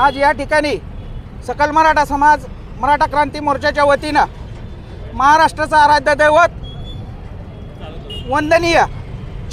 आज या ठिकाणी सकल मराठा समाज मराठा क्रांती मोर्चाच्या वतीनं महाराष्ट्राचं आराध्य दैवत वंदनीय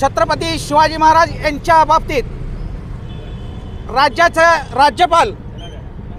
छत्रपती शिवाजी महाराज यांच्या बाबतीत राज्याचं राज्यपाल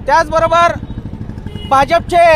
त्याचबरोबर भाजपचे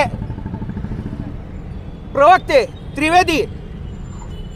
प्रवक्ते त्रिवेदी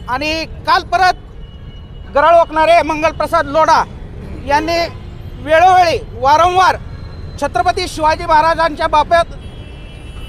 आणि काल परत गरळ ओकणारे मंगलप्रसाद लोढा यांनी वेळोवेळी वारंवार छत्रपती शिवाजी महाराजांच्या बाबत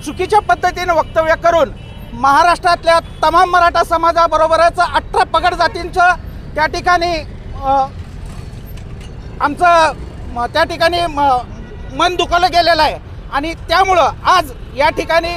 चुकीच्या पद्धतीने वक्तव्य करून महाराष्ट्रातल्या तमाम मराठा समाजाबरोबरच अठरा पगड जातींचं त्या ठिकाणी आमचं त्या ठिकाणी म, मन दुखवलं गेलेलं आहे. आणि त्यामुळं आज या ठिकाणी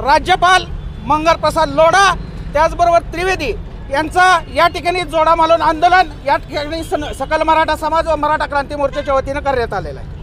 राज्यपाल मंगलप्रसाद लोढा त्याचबरोबर त्रिवेदी यांचा या ठिकाणी जोडा मालून आंदोलन या ठिकाणी सकल मराठा समाज व मराठा क्रांती मोर्चाच्या वतीनं करण्यात आलेलं आहे.